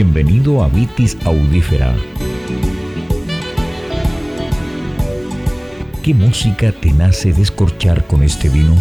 Bienvenido a Vitis Audífera. ¿Qué música te nace descorchar con este vino?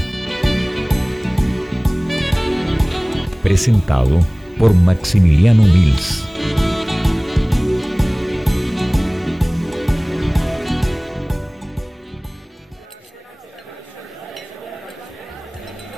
Presentado por Maximiliano Mills.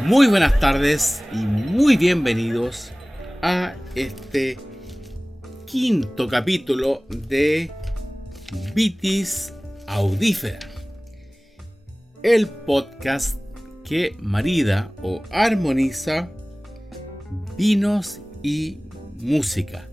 Muy buenas tardes y muy bienvenidos a este quinto capítulo de Vitis Audífera, el podcast que marida o armoniza vinos y música,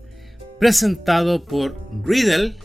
presentado por Riddle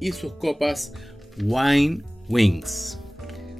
y sus copas Wine Wings.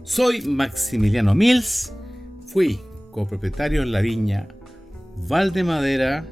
Soy Maximiliano Mills, fui copropietario en la viña Valdemadera.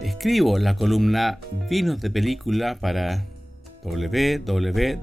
Escribo la columna Vinos de Película para www.wip.cl,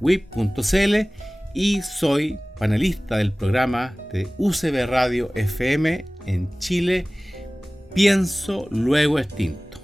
wip.cl y soy panelista del programa de UCB Radio FM en Chile, Pienso Luego Extinto.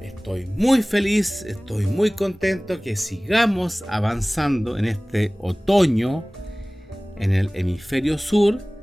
Estoy muy feliz, estoy muy contento que sigamos avanzando en este otoño en el hemisferio sur,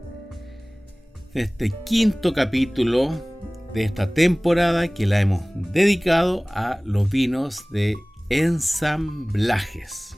este quinto capítulo de esta temporada que la hemos dedicado a los vinos de ensamblajes.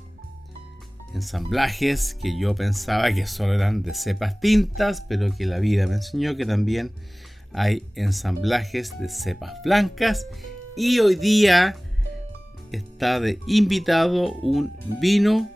Ensamblajes que yo pensaba que solo eran de cepas tintas, pero que la vida me enseñó que también hay ensamblajes de cepas blancas y hoy día está de invitado un vino,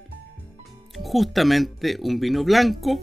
justamente un vino blanco,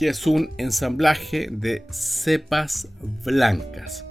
que es un ensamblaje de cepas blancas.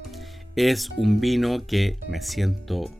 Es un vino que me siento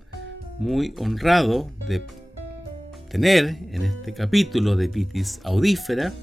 muy honrado de tener en este capítulo de Pitis Audífera.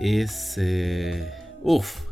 Es, eh, uff,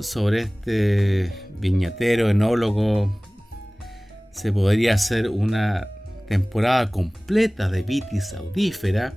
sobre este viñatero, enólogo se podría hacer una temporada completa de vitis audífera,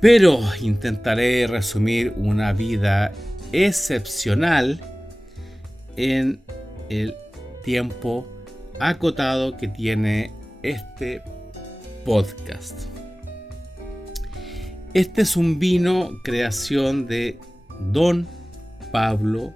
pero intentaré resumir una vida excepcional en el tiempo acotado que tiene este podcast. Este es un vino creación de Don Pablo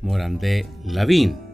Morandé Lavín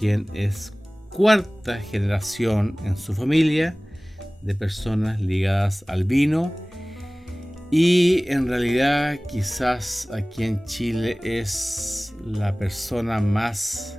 quien es cuarta generación en su familia de personas ligadas al vino y en realidad quizás aquí en Chile es la persona más...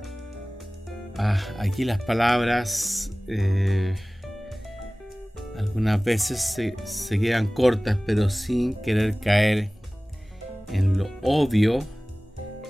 Ah, aquí las palabras eh, algunas veces se, se quedan cortas pero sin querer caer en lo obvio.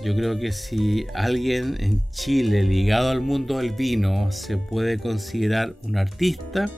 Yo creo que si alguien en Chile ligado al mundo del vino se puede considerar un artista,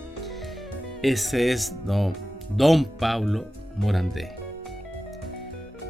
ese es don, Pablo Morandé.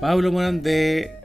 Pablo Morandé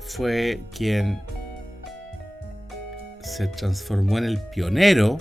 fue quien se transformó en el pionero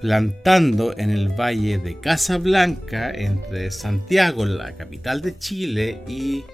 plantando en el valle de Casablanca entre Santiago, la capital de Chile, y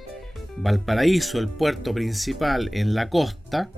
Valparaíso, el puerto principal en la costa,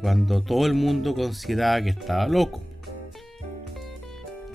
cuando todo el mundo consideraba que estaba loco.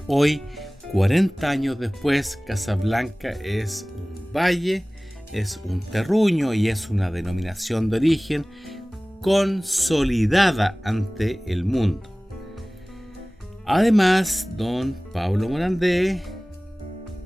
Hoy, 40 años después, Casablanca es un valle, es un terruño y es una denominación de origen consolidada ante el mundo. Además, don Pablo Morandé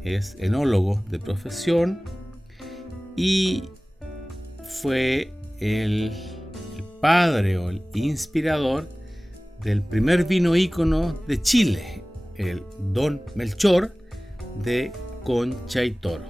es enólogo de profesión y fue el, padre o el inspirador del primer vino ícono de Chile, el Don Melchor de Concha y Toro.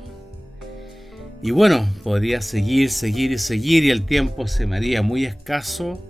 Y bueno, podría seguir, seguir y seguir y el tiempo se me haría muy escaso,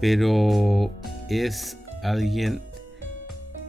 pero es alguien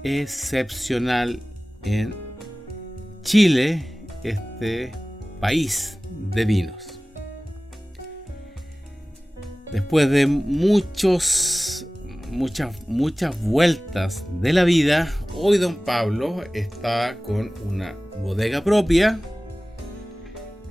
excepcional en Chile, este país de vinos. Después de muchos, muchas, muchas vueltas de la vida, hoy don Pablo está con una bodega propia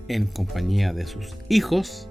en compañía de sus hijos,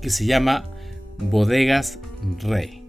que se llama Bodegas Rey,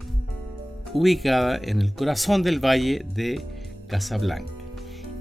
ubicada en el corazón del valle de Casablanca.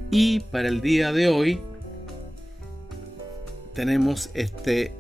Y para el día de hoy tenemos este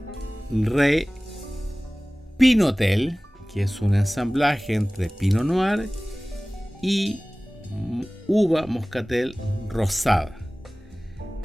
Rey Pinotel, que es un ensamblaje entre Pinot Noir y uva moscatel rosada.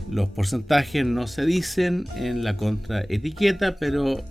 Los porcentajes no se dicen en la contraetiqueta, pero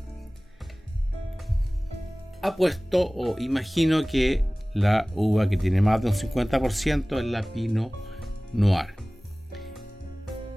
apuesto o imagino que la uva que tiene más de un 50% es la Pinot Noir.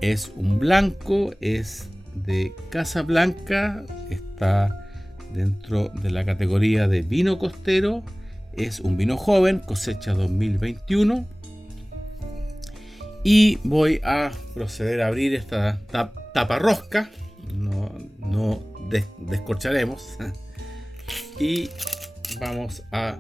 Es un blanco, es de Casa Blanca, está dentro de la categoría de vino costero. Es un vino joven, cosecha 2021. Y voy a proceder a abrir esta tapa rosca. No, no descorcharemos. y vamos a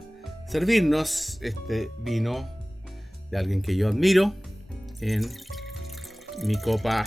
servirnos este vino de alguien que yo admiro en mi copa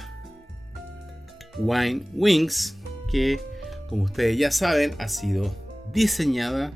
Wine Wings que como ustedes ya saben, ha sido diseñada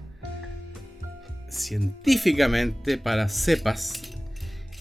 científicamente para cepas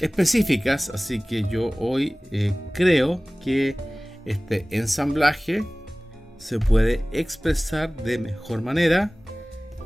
específicas, así que yo hoy eh, creo que este ensamblaje se puede expresar de mejor manera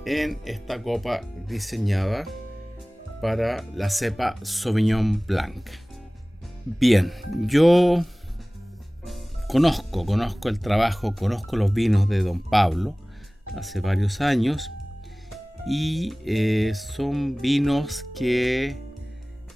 en esta copa diseñada para la cepa Sauvignon Blanc. Bien, yo conozco, conozco el trabajo, conozco los vinos de Don Pablo hace varios años y eh, son vinos que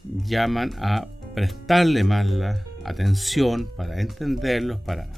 llaman a prestarle más la atención para entenderlos, para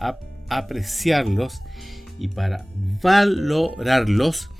apreciarlos y para valorarlos.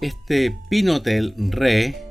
Este Pinotel Re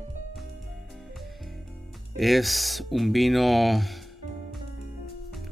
es un vino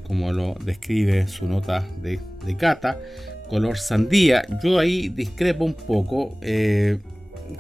como lo describe su nota de, cata, color sandía. Yo ahí discrepo un poco, eh,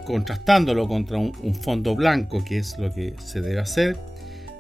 contrastándolo contra un, fondo blanco, que es lo que se debe hacer.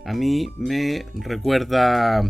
A mí me recuerda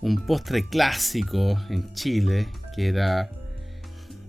un postre clásico en Chile, que era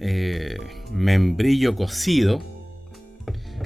eh, membrillo cocido.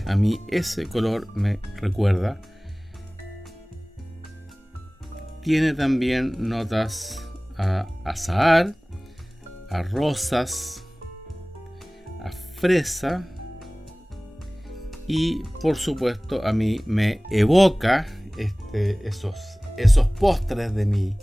A mí ese color me recuerda tiene también notas a azahar, a rosas, a fresa y por supuesto a mí me evoca este, esos, esos postres de mi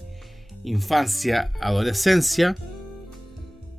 infancia, adolescencia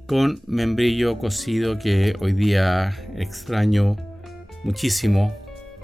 con membrillo cocido que hoy día extraño muchísimo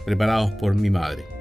preparados por mi madre.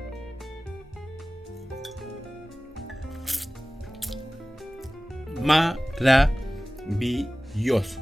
Maravilloso.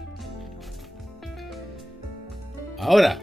Ahora,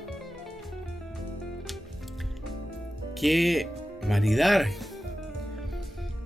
¿qué maridar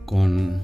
con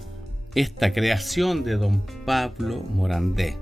esta creación de don Pablo Morandé?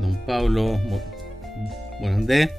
Don Pablo Morandé,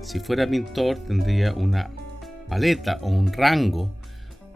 si fuera pintor, tendría una paleta o un rango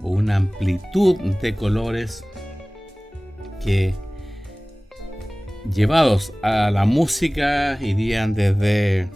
o una amplitud de colores que llevados a la música irían desde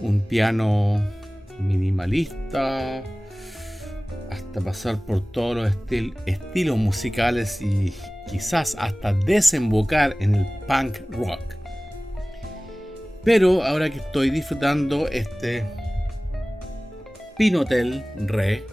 un piano minimalista hasta pasar por todos los estilos musicales y quizás hasta desembocar en el punk rock. Pero ahora que estoy disfrutando este Pinotel Re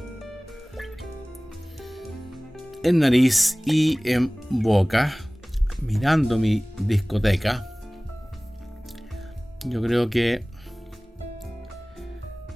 en nariz y en boca, mirando mi discoteca, yo creo que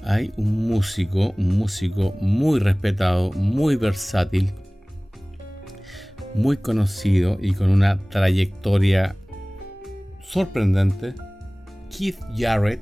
hay un músico, un músico muy respetado, muy versátil, muy conocido y con una trayectoria sorprendente, Keith Jarrett,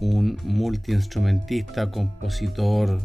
un multiinstrumentista, compositor,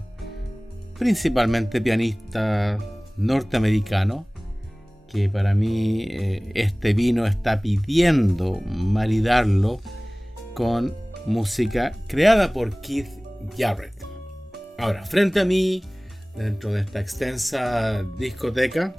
principalmente pianista norteamericano, que para mí eh, este vino está pidiendo maridarlo con música creada por Keith Jarrett. Ahora, frente a mí, dentro de esta extensa discoteca,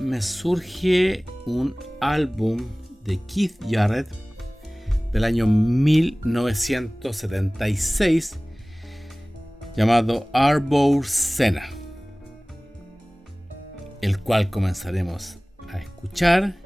me surge un álbum de Keith Jarrett del año 1976 llamado Arbor Sena, el cual comenzaremos a escuchar,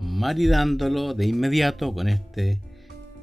maridándolo de inmediato con este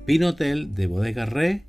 Pinotel de Bodega Re,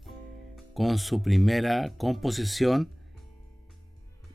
con su primera composición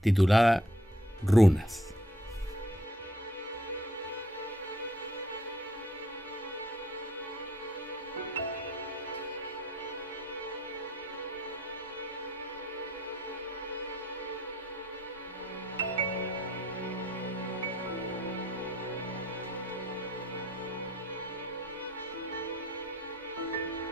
titulada Runas.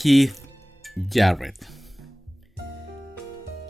Keith Jarrett.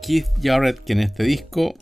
Keith Jarrett, que en este disco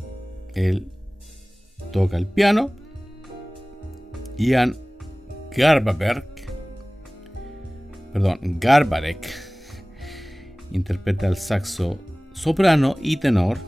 él toca el piano. Ian Garbarek, perdón, Garbarek interpreta el saxo soprano y tenor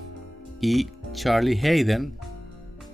y Charlie Hayden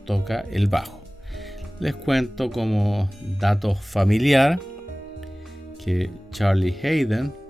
toca el bajo. Les cuento como dato familiar que Charlie Hayden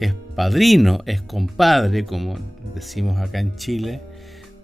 es padrino, es compadre, como decimos acá en Chile,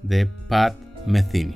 de Pat Metheny.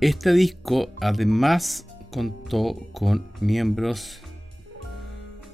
Este disco además contó con miembros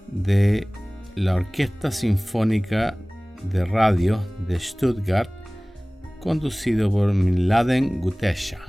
de la Orquesta Sinfónica de Radio de Stuttgart, conducido por Miladen Gutesha.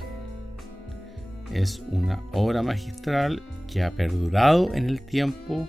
Es una obra magistral que ha perdurado en el tiempo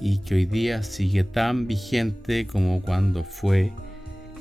y que hoy día sigue tan vigente como cuando fue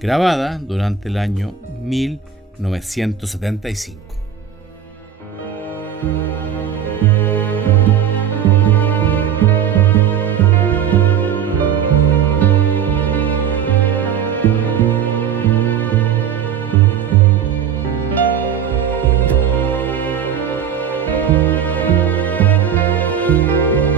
grabada durante el año 1975.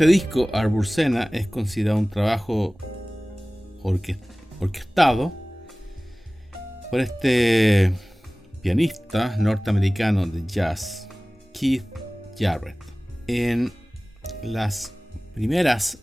Este disco, Arbursena, es considerado un trabajo orquestado por este pianista norteamericano de jazz, Keith Jarrett. En las primeras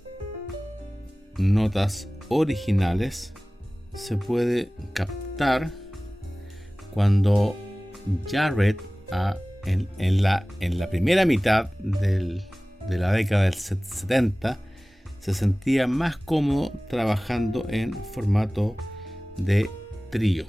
notas originales se puede captar cuando Jarrett en la primera mitad del de la década del 70 se sentía más cómodo trabajando en formato de trío.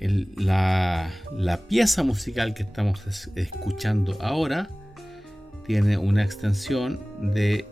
la, pieza musical que estamos escuchando ahora tiene una extensión de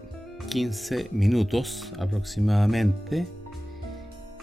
15 minutos aproximadamente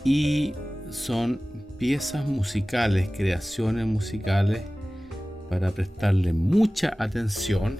y son piezas musicales, creaciones musicales para prestarle mucha atención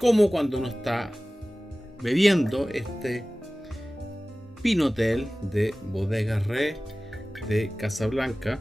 como cuando uno está bebiendo este Pinotel de Bodega Re de Casablanca,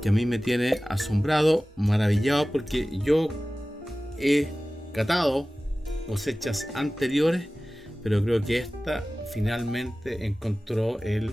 que a mí me tiene asombrado, maravillado, porque yo he catado cosechas anteriores, pero creo que esta finalmente encontró el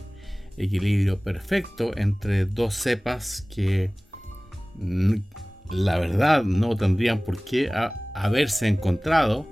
equilibrio perfecto entre dos cepas que la verdad no tendrían por qué haberse encontrado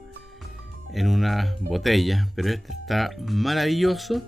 en una botella, pero este está maravilloso.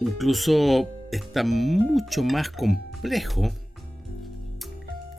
Incluso está mucho más complejo.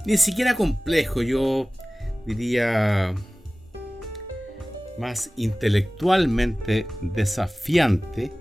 Ni siquiera complejo, yo diría más intelectualmente desafiante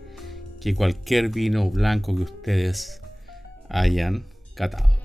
que cualquier vino blanco que ustedes hayan catado.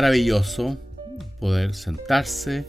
Maravilloso poder sentarse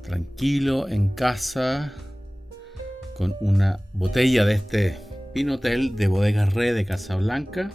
tranquilo en casa con una botella de este Pinotel de Bodega Red de Casablanca,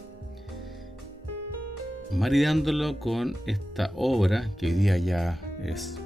maridándolo con esta obra que hoy día ya es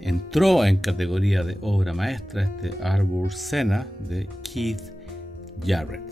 entró en categoría de obra maestra, este Arbor Sena de Keith Jarrett.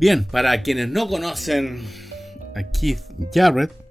Bien, para quienes no conocen a Keith Jarrett,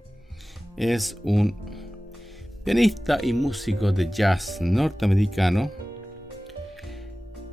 es un pianista y músico de jazz norteamericano,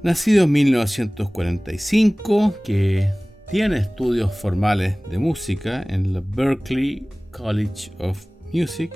nacido en 1945, que tiene estudios formales de música en la Berklee College of Music,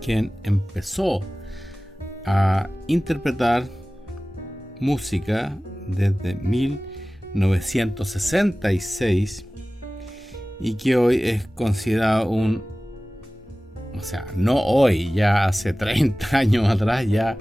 quien empezó a interpretar música desde 1966 y que hoy es considerado un, o sea, no hoy, ya hace 30 años atrás ya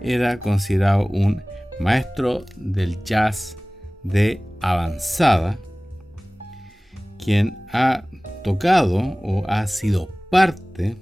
era considerado un maestro del jazz de avanzada, quien ha tocado o ha sido parte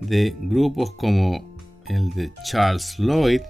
de grupos como el de Charles Lloyd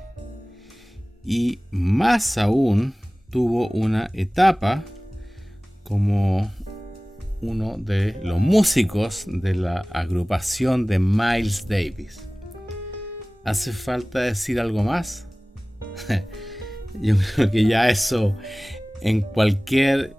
y más aún tuvo una etapa como uno de los músicos de la agrupación de Miles Davis. ¿Hace falta decir algo más? Yo creo que ya eso en cualquier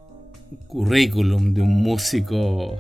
currículum de un músico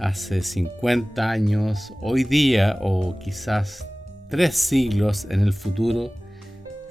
hace 50 años, hoy día o quizás tres siglos en el futuro,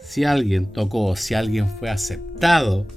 si alguien tocó, si alguien fue aceptado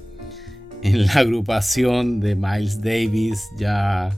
en la agrupación de Miles Davis, ya,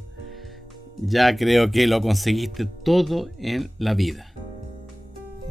ya creo que lo conseguiste todo en la vida.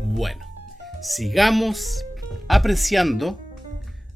Bueno, sigamos apreciando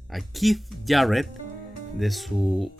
a Keith Jarrett de su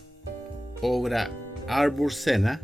obra Arbor Sena,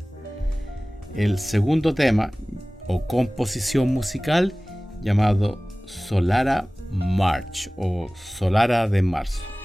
el segundo tema o composición musical llamado Solara March o Solara de Marzo.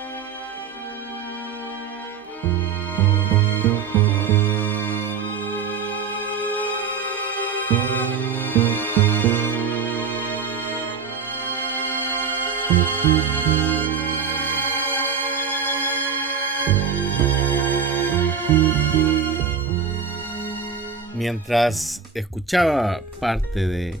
Mientras escuchaba parte de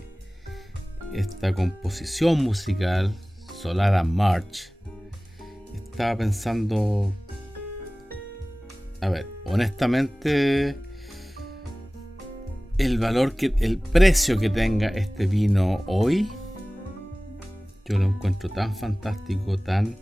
esta composición musical, Solara March, estaba pensando, a ver, honestamente, el valor que, el precio que tenga este vino hoy, yo lo encuentro tan fantástico, tan,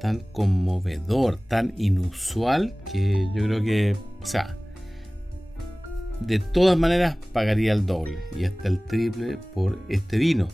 tan conmovedor, tan inusual, que yo creo que, o sea, de todas maneras pagaría el doble y hasta el triple por este vino.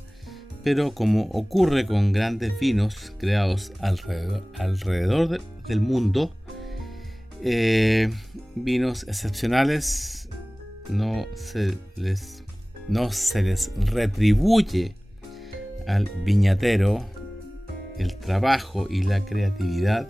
Pero como ocurre con grandes vinos creados alrededor, del mundo, eh, vinos excepcionales no se, les, no se les retribuye al viñatero el trabajo y la creatividad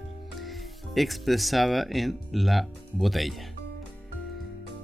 expresada en la botella.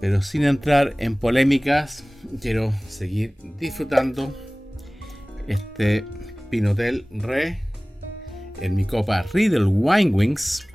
Pero sin entrar en polémicas, quiero seguir disfrutando este Pinotel Re en mi copa Riddle Wine Wings,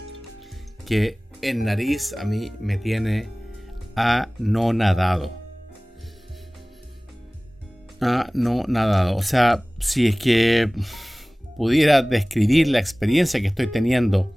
que en nariz a mí me tiene anonadado. Anonadado. O sea, si es que pudiera describir la experiencia que estoy teniendo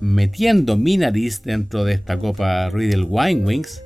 metiendo mi nariz dentro de esta copa Riddle Wine Wings,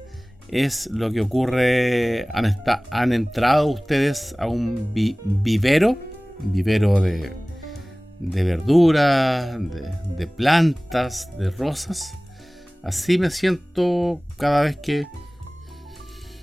es lo que ocurre. Han, entrado ustedes a un vivero, vivero de, de verduras, de, de, plantas, de rosas. Así me siento cada vez que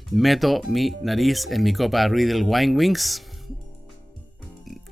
meto mi nariz en mi copa Riddle Wine Wings,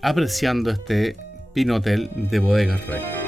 apreciando este pinotel de bodegas Rey.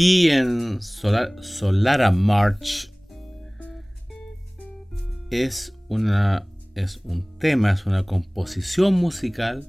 Aquí en Solara March es, una, es un tema, es una composición musical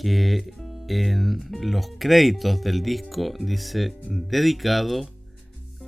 que en los créditos del disco dice dedicado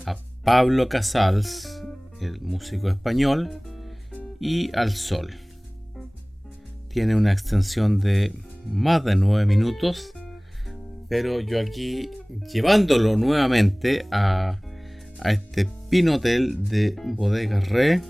a Pablo Casals, el músico español, y al sol. Tiene una extensión de más de 9 minutos pero yo aquí llevándolo nuevamente a, este Pinotel de Bodega Re.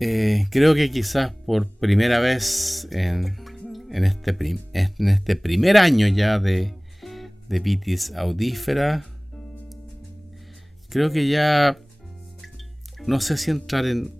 Eh, creo que quizás por primera vez en, este, en este primer año ya de, de Vitis audífera, creo que ya no sé si entrar en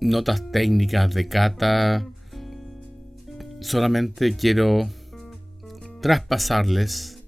notas técnicas de cata solamente quiero traspasarles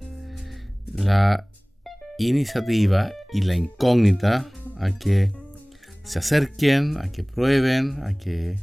la iniciativa y la incógnita a que se acerquen, a que prueben, a que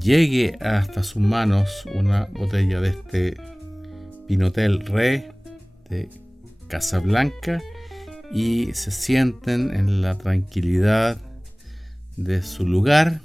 llegue hasta sus manos una botella de este Pinotel Re de Casablanca y se sienten en la tranquilidad de su lugar,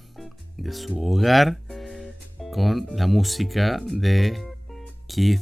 de su hogar con la música de Keith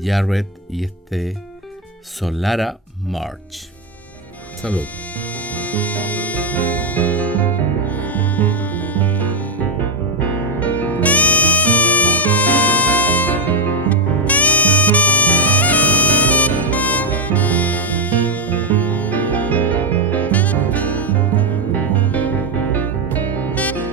Jarrett y este Solara March. Salud.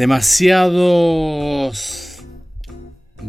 Demasiados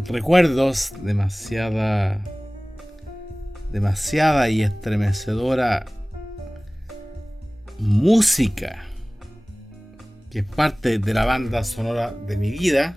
recuerdos, demasiada, demasiada y estremecedora música que es parte de la banda sonora de mi vida,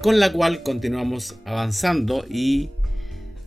con la cual continuamos avanzando y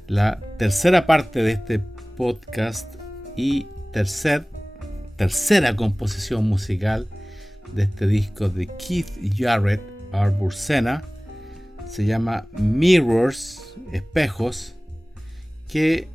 la tercera parte de este podcast y tercer, tercera composición musical de este disco de Keith Jarrett Arbursena se llama Mirrors, espejos, que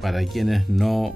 para quienes no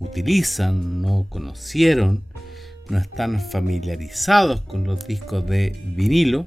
utilizan, no conocieron, no están familiarizados con los discos de vinilo,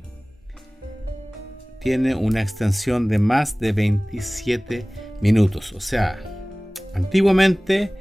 tiene una extensión de más de 27 minutos. O sea, antiguamente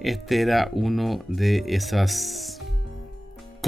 este era uno de esas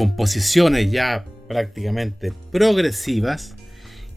composiciones ya prácticamente progresivas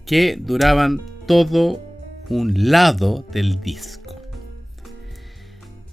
que duraban todo un lado del disco.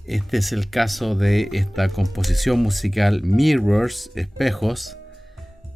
Este es el caso de esta composición musical Mirrors, Espejos,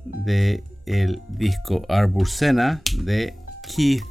de el disco Arbursena de Keith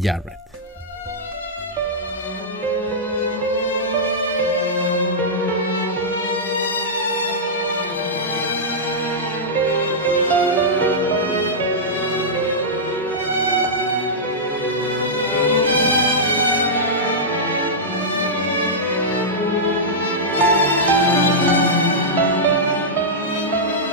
Jarrett.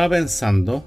Estaba pensando,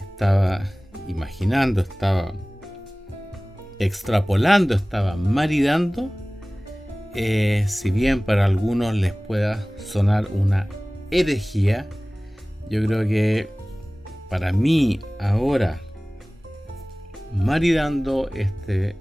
estaba imaginando, estaba extrapolando, estaba maridando. Eh, si bien para algunos les pueda sonar una herejía, yo creo que para mí ahora, maridando este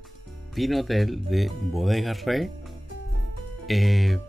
Pinotel de Bodega Rey, eh,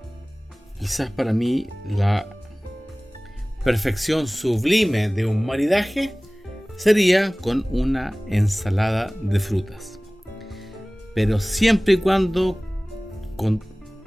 quizás para mí la perfección sublime de un maridaje sería con una ensalada de frutas. Pero siempre y cuando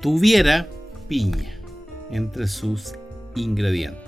tuviera piña entre sus ingredientes.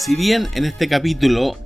Si bien en este capítulo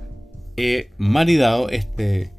he maridado este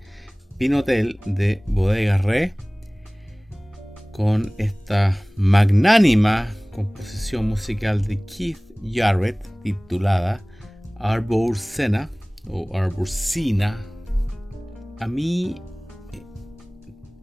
Pinotel de Bodega Re con esta magnánima composición musical de Keith Jarrett titulada Arborsena o Arborsina. A mí,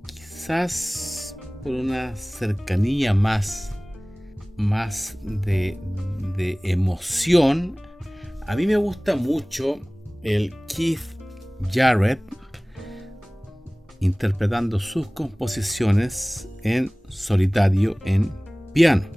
quizás por una cercanía más, más de emoción, a mí me gusta mucho el Keith Jarrett interpretando sus composiciones en solitario en piano,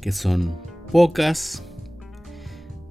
que son pocas,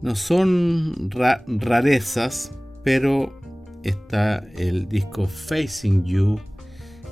no son rarezas, pero está el disco Facing You,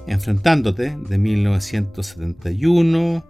Enfrentándote, de 1971,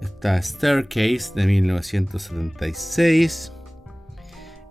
Está Staircase de 1976.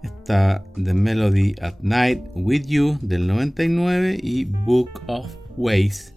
Está The Melody at Night with You del 99 y Book of Ways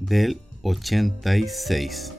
del 86.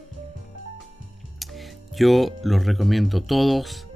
Yo los recomiendo todos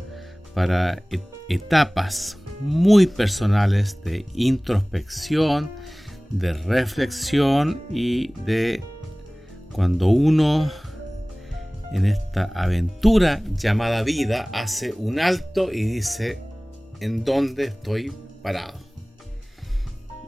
para etapas muy personales de introspección, de reflexión y de cuando uno en esta aventura llamada vida hace un alto y dice en dónde estoy parado.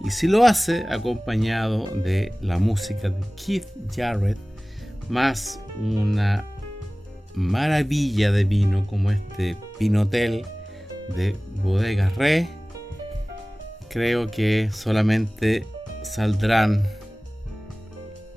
Y si lo hace acompañado de la música de Keith Jarrett, más una maravilla de vino como este Pinotel de Bodega Re, creo que solamente saldrán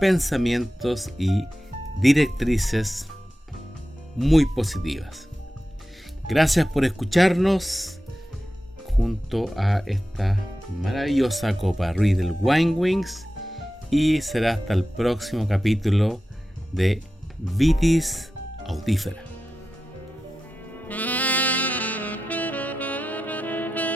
pensamientos y directrices muy positivas. Gracias por escucharnos junto a esta maravillosa copa Riddle Wine Wings y será hasta el próximo capítulo de Vitis Autífera.